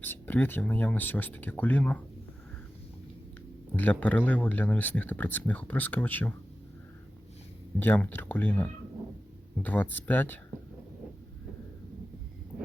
Всім привіт! Є в наявності ось таке коліно для переливу, для навісних та прицепних оприскувачів. Діаметр коліна 25.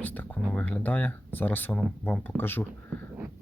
Ось так воно виглядає. Зараз воно, вам покажу,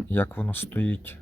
як воно стоїть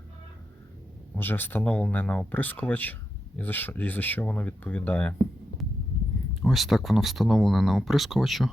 вже встановлене на оприскувач і за що, і за що воно відповідає. Ось так воно встановлене на оприскувачу.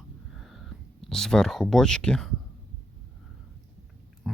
Зверху бочки.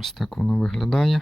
Ось так воно виглядає.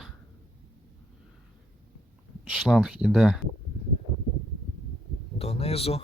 Шланг іде донизу.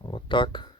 Отак.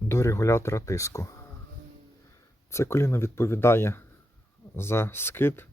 До регулятора тиску. Це коліно відповідає за скид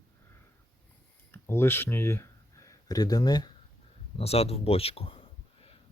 лишньої рідини назад в бочку.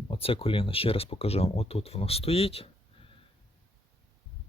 Оце коліно, ще раз покажу вам. Отут воно стоїть.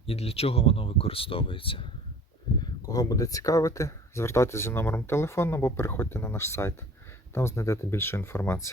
І для чого воно використовується. Кого буде цікавити, звертайтеся за номером телефону або переходьте на наш сайт. Там знайдете більше інформації.